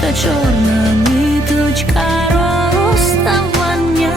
та чорна ниточка розставання,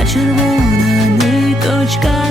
а червона ниточка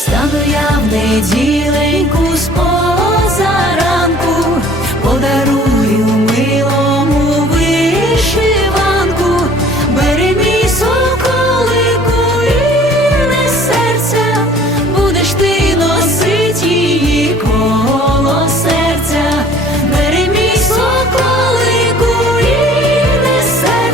Встану я в неділеньку з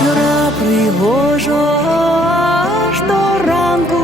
З вечора пригожого аж до ранку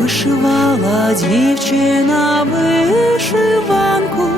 вишивала дівчина вишиванку,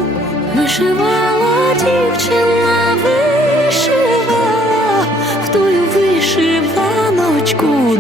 вишивала дівчина, вишивала в тую вишиваночку